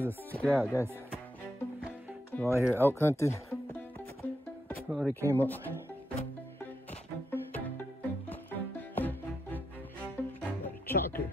Jesus. Check it out, guys. I'm out here elk hunting. Oh, they came up. Got a chocker.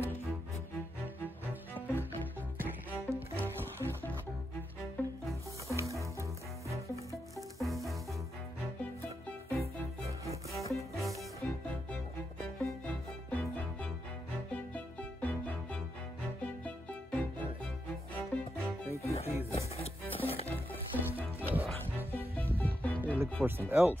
For some elk.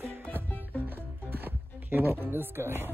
Came up with this guy.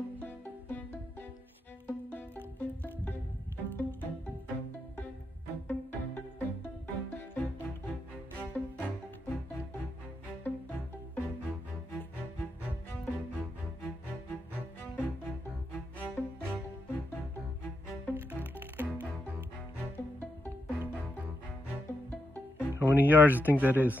How many yards do you think that is?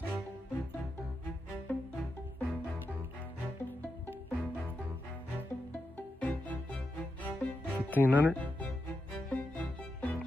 Fifteen hundred?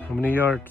How many yards?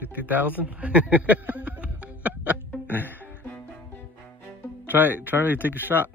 Fifty thousand? Try it, Charlie, take a shot.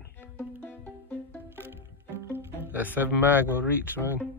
That seven mag will reach, man.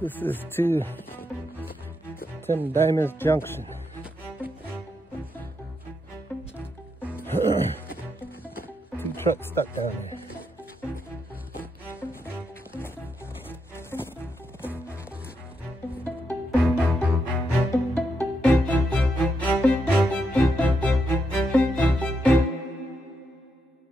This is to Ten Diamonds Junction. Two trucks stuck down there.